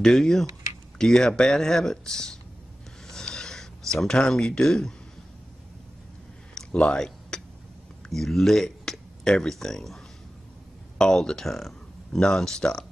Do you? Do you have bad habits? Sometimes you do. Like you lick everything all the time, nonstop.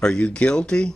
Are you guilty?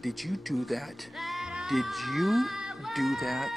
Did you do that? Did you do that?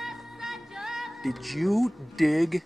Did you dig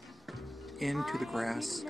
into the grass?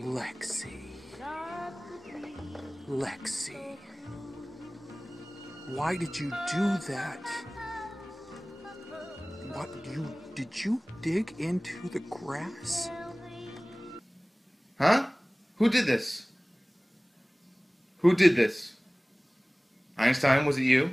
Lexi. Lexi. Why did you do that? What you did you dig into the grass? Huh? Who did this? Who did this? Einstein, was it you?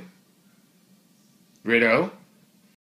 Rideau?